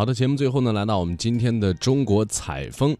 好的，节目最后呢，来到我们今天的中国采风。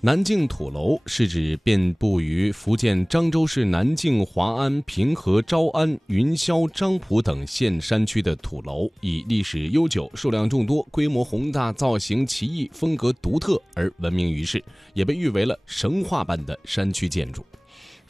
南靖土楼是指遍布于福建漳州市南靖、华安、平和、诏安、云霄、漳浦等县山区的土楼，以历史悠久、数量众多、规模宏大、造型奇异、风格独特而闻名于世，也被誉为了神话般的山区建筑。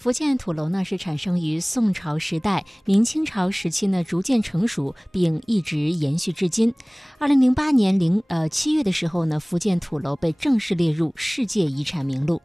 福建土楼呢是产生于宋朝时代，明清朝时期呢逐渐成熟，并一直延续至今。二零零八年零呃七月的时候呢，福建土楼被正式列入世界遗产名录。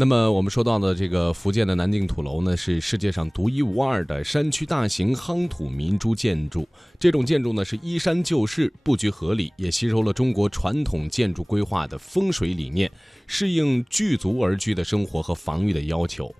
那么我们说到的这个福建的南靖土楼呢，是世界上独一无二的山区大型夯土民居建筑。这种建筑呢是依山就势，布局合理，也吸收了中国传统建筑规划的风水理念，适应聚族而居的生活和防御的要求。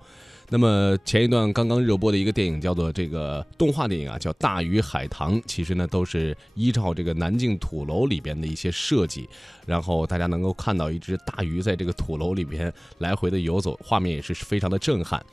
那么前一段刚刚热播的一个电影叫做这个动画电影啊，叫《大鱼海棠》，其实呢都是依照这个南靖土楼里边的一些设计，然后大家能够看到一只大鱼在这个土楼里边来回的游走，画面也是非常的震撼。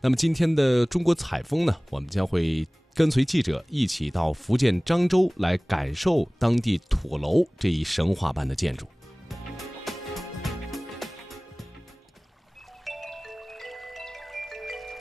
那么今天的中国采风呢，我们将会跟随记者一起到福建漳州来感受当地土楼这一神话般的建筑。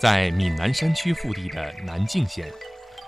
在闽南山区腹地的南靖县，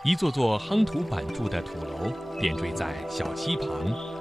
一座座夯土板筑的土楼点缀在小溪旁、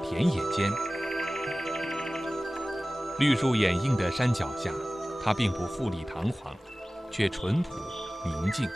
田野间，绿树掩映的山脚下，它并不富丽堂皇，却淳朴宁静。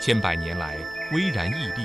千百年来巍然屹立，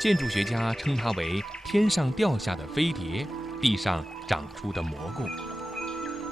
建筑学家称它为“天上掉下的飞碟，地上长出的蘑菇”。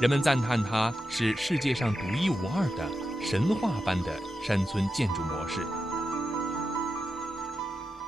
人们赞叹它是世界上独一无二的。神话般的山村建筑模式。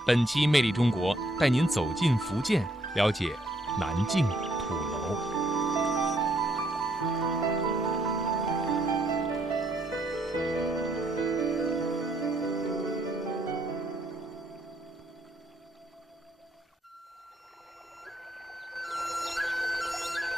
本期《魅力中国》带您走进福建，了解南靖土楼。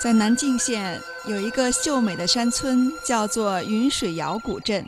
在南靖县。有一个秀美的山村，叫做云水窑古镇。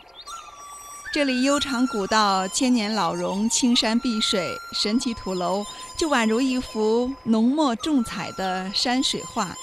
这里悠长古道、千年老榕、青山碧水、神奇土楼，就宛如一幅浓墨重彩的山水画。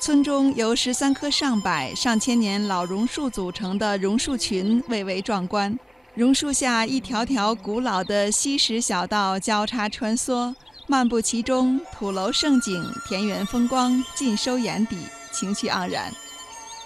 村中由十三棵上百、上千年老榕树组成的榕树群，蔚为壮观。榕树下，一条条古老的溪石小道交叉穿梭，漫步其中，土楼胜景、田园风光尽收眼底。情趣盎然，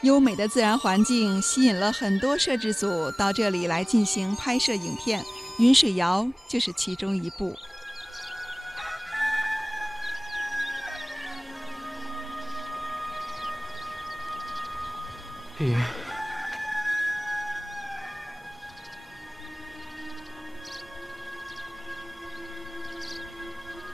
优美的自然环境吸引了很多摄制组到这里来进行拍摄影片，《云水谣》就是其中一部。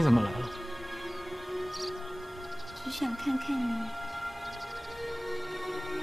你怎么来了？只想看看你。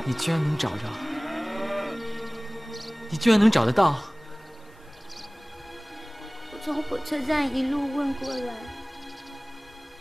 你居然能找着！你居然能找得到！我从火车站一路问过来，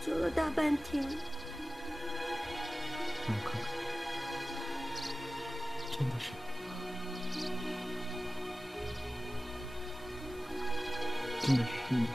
走了大半天。让我看看，真的是，真的是你。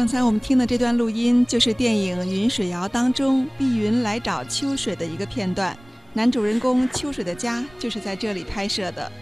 刚才我们听的这段录音，就是电影《云水谣》当中碧云来找秋水的一个片段。男主人公秋水的家就是在这里拍摄的。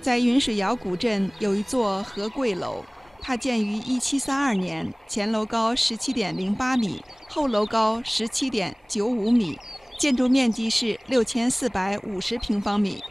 在云水谣古镇有一座和贵楼，它建于1732年，前楼高17.08米，后楼高17.95米，建筑面积是6450平方米。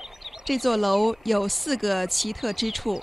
这座楼有四个奇特之处。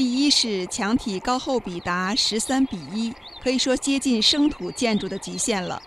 第一是墙体高厚比达十三比一，可以说接近生土建筑的极限了。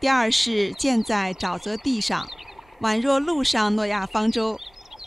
第二是建在沼泽地上，宛若陆上诺亚方舟。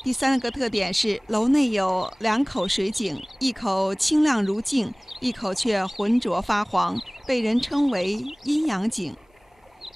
第三个特点是楼内有两口水井，一口清亮如镜，一口却浑浊发黄，被人称为阴阳井。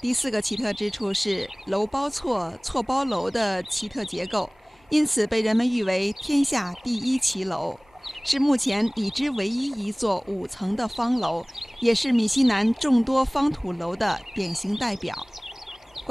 第四个奇特之处是楼包错错包楼的奇特结构，因此被人们誉为天下第一奇楼。是目前已知唯一一座五层的方楼，也是米西南众多方土楼的典型代表。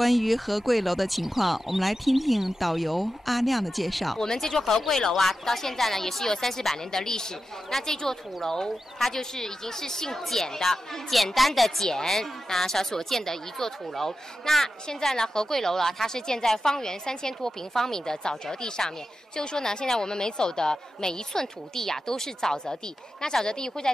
关于和贵楼的情况，我们来听听导游阿亮的介绍。我们这座和贵楼啊，到现在呢也是有三四百年的历史。那这座土楼，它就是已经是姓简的，简单的简啊，所所建的一座土楼。那现在呢，和贵楼啊，它是建在方圆三千多平方米的沼泽地上面。就是说呢，现在我们每走的每一寸土地呀，都是沼泽地。那沼泽地会在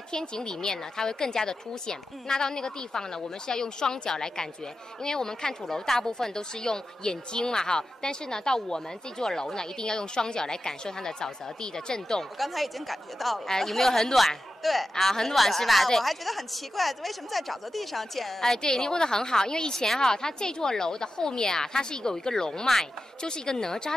天井里面呢，它会更加的凸显。那到那个地方呢，我们是要用双脚来感觉，因为我们看土楼大部分都是用眼睛嘛哈，但是呢，到我们这座楼呢，一定要用双脚来感受它的沼泽地的震动。我刚才已经感觉到了。哎，有没有很暖？对啊，很暖是吧？对，我还觉得很奇怪，为什么在沼泽地上建？哎，对，你问的很好，因为以前哈，它这座楼的后面啊，它是一个有一个龙脉，就是一个哪吒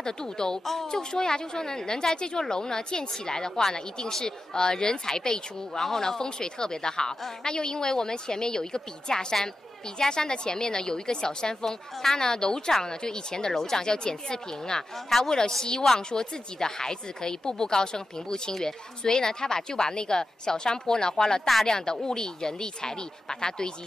的肚兜。哦。就说呀，就说呢，能在这座楼呢建起来的话呢，一定是呃人才辈出，然后呢风水特别的好。嗯。那又因为我们前面有一个笔架山。笔架山的前面呢有一个小山峰，它呢楼长呢就以前的楼长叫简次平啊，他为了希望说自己的孩子可以步步高升、平步青云，所以呢他把就把那个小山坡呢花了大量的物力、人力、财力把它堆积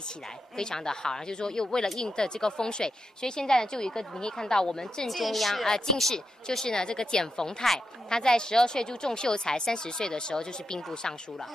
起来，非常的好。然后就说又为了应的这个风水，所以现在呢就有一个你可以看到我们正中央啊进士，就是呢这个简逢泰，他在十二岁就中秀才，三十岁的时候就是兵部尚书了。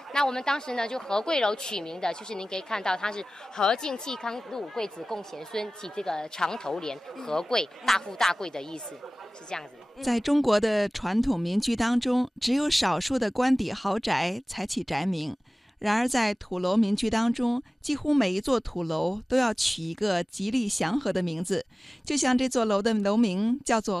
那我们当时呢就何贵楼取名的就是您可以看到他是和敬。嵇康禄贵子贡贤孙，起这个长头联，和贵大富大贵的意思，是这样子。在中国的传统民居当中，只有少数的官邸豪宅才起宅名。然而，在土楼民居当中，几乎每一座土楼都要取一个吉利祥和的名字，就像这座楼的楼名叫做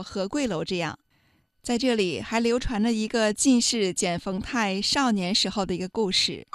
和贵楼这样。在这里还流传着一个进士简逢泰少年时候的一个故事。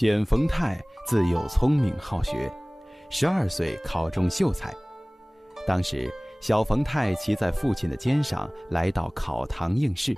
简冯泰自幼聪明好学，十二岁考中秀才。当时，小冯泰骑在父亲的肩上来到考堂应试。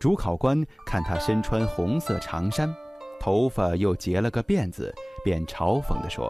主考官看他身穿红色长衫，头发又结了个辫子，便嘲讽地说：“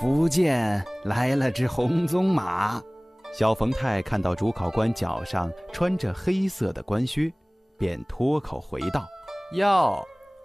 福建来了只红鬃马。”小冯泰看到主考官脚上穿着黑色的官靴，便脱口回道：“哟。”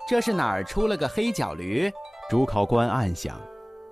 这是哪儿出了个黑脚驴？主考官暗想，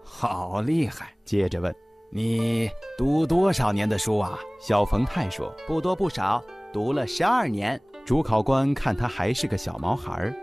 好厉害。接着问：“你读多少年的书啊？”小冯泰说：“不多不少，读了十二年。”主考官看他还是个小毛孩，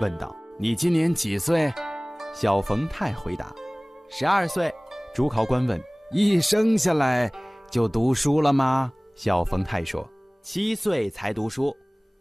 问道：“你今年几岁？”小冯泰回答：“十二岁。”主考官问：“一生下来就读书了吗？”小冯泰说：“七岁才读书。”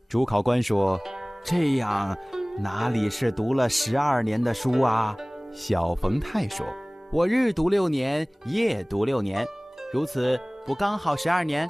主考官说：“这样。”哪里是读了十二年的书啊？小冯泰说：“我日读六年，夜读六年，如此不刚好十二年？”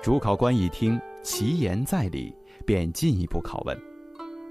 主考官一听，其言在理，便进一步拷问。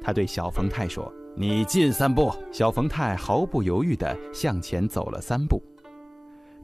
他对小冯泰说：“你进三步。”小冯泰毫不犹豫地向前走了三步。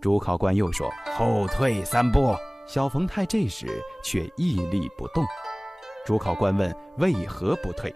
主考官又说：“后退三步。”小冯泰这时却屹立不动。主考官问：“为何不退？”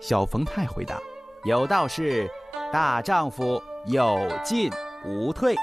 小冯泰回答：“有道是，大丈夫有进无退。”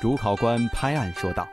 主考官拍案说道：“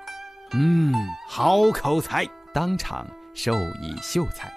嗯，好口才！”当场授以秀才。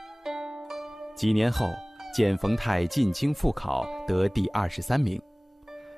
几年后，见冯泰进京复考，得第二十三名；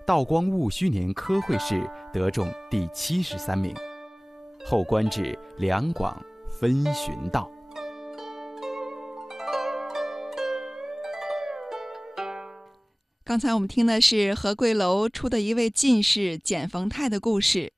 道光戊戌年科会试，得中第七十三名。后官至两广分巡道。刚才我们听的是和贵楼出的一位进士简逢泰的故事。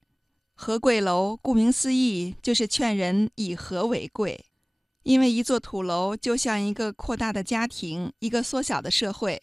和贵楼顾名思义，就是劝人以和为贵。因为一座土楼就像一个扩大的家庭，一个缩小的社会。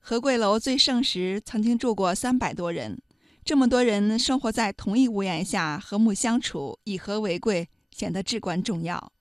和贵楼最盛时曾经住过三百多人，这么多人生活在同一屋檐下，和睦相处，以和为贵，显得至关重要。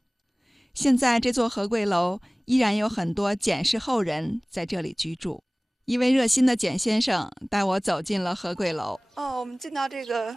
现在这座和贵楼依然有很多简氏后人在这里居住。一位热心的简先生带我走进了和贵楼。哦，我们进到这个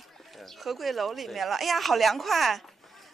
和贵楼里面了。哎呀，好凉快！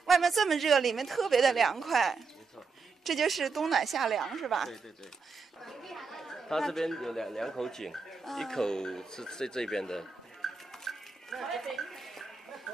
外面这么热，里面特别的凉快。没错，这就是冬暖夏凉，是吧？对对对。它这边有两两口井，一口是在这边的。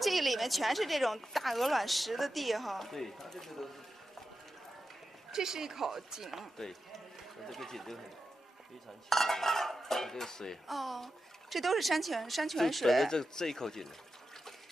这里面全是这种大鹅卵石的地哈。对，它这个都是。这是一口井。对，这个井就很。非常清的这个水哦，这都是山泉山泉水。本着这这一口井的，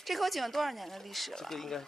这口井有多少年的历史了？这个应该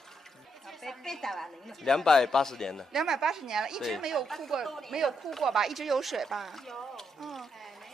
两百八十年了。两百八十年了，一直没有枯过，没有枯过吧？一直有水吧？有。嗯，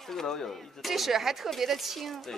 这个楼有一直这水还特别的清，对，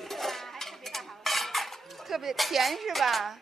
特别甜是吧？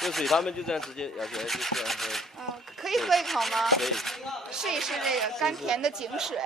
这个水他们就这样直接舀起来就这样喝。嗯，可以喝一口吗？可以。试一试这个甘甜的井水。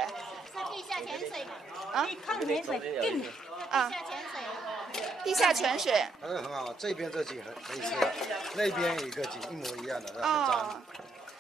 是地下泉水嘛？啊，看泉水更啊，地下潜水。地下泉水。嗯，很好，这边这井很可以吃的，那边有一个井一模一样的，那很哦脏。，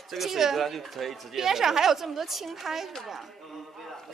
这个这个水它就可以直接。边上还有这么多青苔是吧？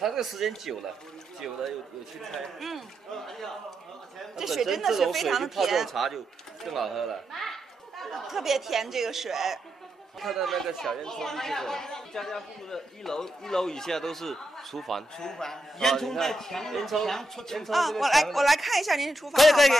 它这个时间久了，久了有有青苔。嗯。这水真的是非常的甜泡这茶就更好喝了。特别甜这个水。它的那个小烟囱是这个，家家户户的一楼一楼以下都是厨房。厨房烟囱在在墙烟囱墙出烟囱啊，我来我来看一下您的厨房可以可以？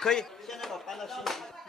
可以。现在我搬到新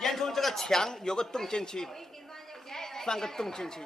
烟囱这个墙有个洞进去，放个洞进去。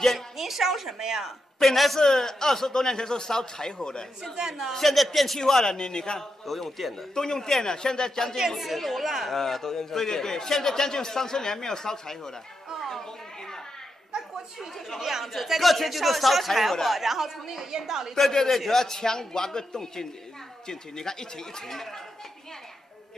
烟您烧什么呀？本来是二十多年前是烧柴火的，现在呢？现在电气化了，你你看都用电的。都用电了，现在将近电磁炉了。啊，都用对对对，现在将近三十年没有烧柴火了。哦。那过去就是这样子，在过去里面就是烧柴烧柴火然后从那个烟道里对对对，主要枪挖个洞进进去，你看一层一层的。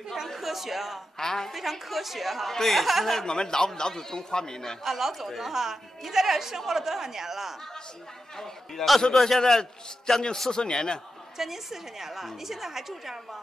非常科学啊，啊，非常科学哈。对，这是我们老老祖宗发明的。啊，老祖宗哈，您在这儿生活了多少年了？二十多，现在将近四十年了。将近四十年了。您现在还住这儿吗？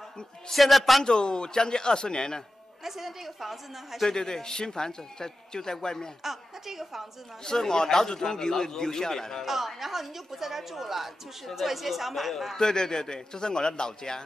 现在搬走将近二十年了。那现在这个房子呢？还是对对对，新房子在就在外面，啊，那这个房子呢？是我老祖宗留留下来的。哦，然后您就不在这儿住了，就是做一些小买卖。对对对对，这是我的老家。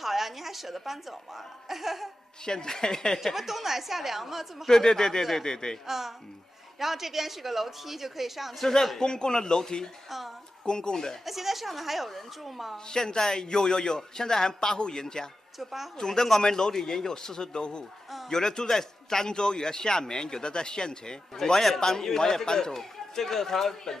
好呀！您还舍得搬走吗？现在这不冬暖夏凉吗？这么好对的房子对对对对对对，嗯，然后这边是个楼梯，就可以上去。这是公共的楼梯，嗯，公共的。那现在上面还有人住吗？现在有有有，现在还八户人家。就八户。总的我们楼里人有四十多户，嗯有的住在漳州，有的厦门，有的在县城。我也搬我也这个搬走。这个它本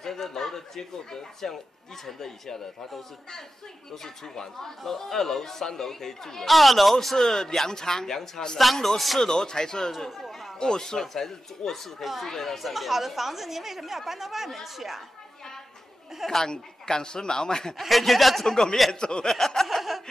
身的楼的结构的，像一层的以下的，它都是都是厨房，那二楼、三楼可以住的。二楼是粮仓，粮仓的三楼、四楼才是卧室。才是卧室可以住在那上面这么。好的房子，您为什么要搬到外面去啊？赶赶时髦嘛，人家中国没有走了，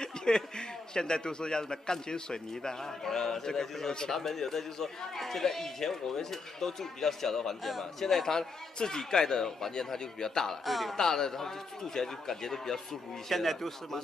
现在都是要什么钢筋水泥的啊。呃，现在就是说他们有的就是说，现在以前我们是都住比较小的房间嘛，现在他自己盖的房间他就比较大了，对对，大了他就住起来就感觉都比较舒服一些。现在都是嘛，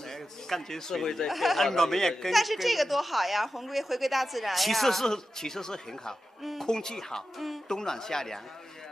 钢筋社水泥。会在变化啊，我们也跟。但是这个多好呀，回归回归大自然。其实是其实是很好，嗯空气好，嗯冬暖夏凉。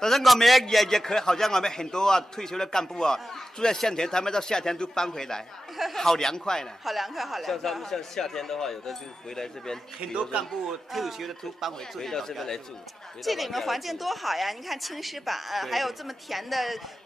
但是我们也也也可以，好像我们很多啊退休的干部啊，住在县城，他们到夏天都搬回来，好凉快呢。好凉快，好凉快像他们。像夏天的话，有的就回来这边，很多干部退休的都搬回自己回到这边来住。这里面环境多好呀！你看青石板，还有这么甜的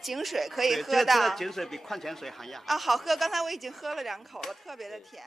井水可以对，喝这个这个的井水比矿泉水还要。啊，好喝。刚才我已经喝了两口了，特别的甜。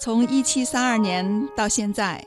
从一七三二年到现在，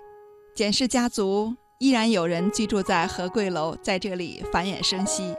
简氏家族依然有人居住在和贵楼，在这里繁衍生息。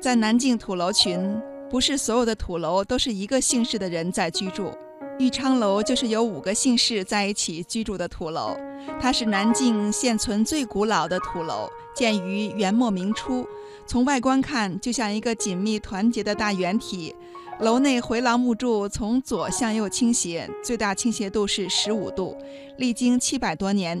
在南靖土楼群，不是所有的土楼都是一个姓氏的人在居住。玉昌楼就是由五个姓氏在一起居住的土楼，它是南靖现存最古老的土楼，建于元末明初。从外观看，就像一个紧密团结的大圆体。楼内回廊木柱从左向右倾斜，最大倾斜度是十五度，历经七百多年，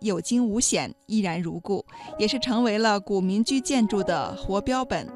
有惊无险，依然如故，也是成为了古民居建筑的活标本。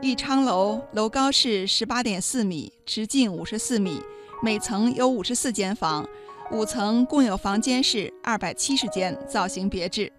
玉昌楼楼高是十八点四米，直径五十四米，每层有五十四间房，五层共有房间是二百七十间，造型别致。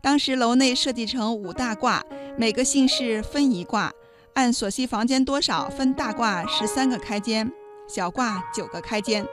当时楼内设计成五大卦，每个姓氏分一卦，按所需房间多少分大挂十三个开间，小挂九个开间。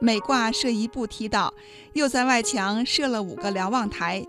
每挂设一步梯道，又在外墙设了五个瞭望台，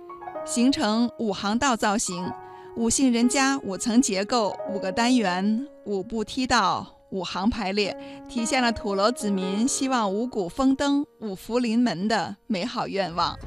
形成五行道造型。五姓人家五层结构，五个单元，五步梯道，五行排列，体现了土楼子民希望五谷丰登、五福临门的美好愿望。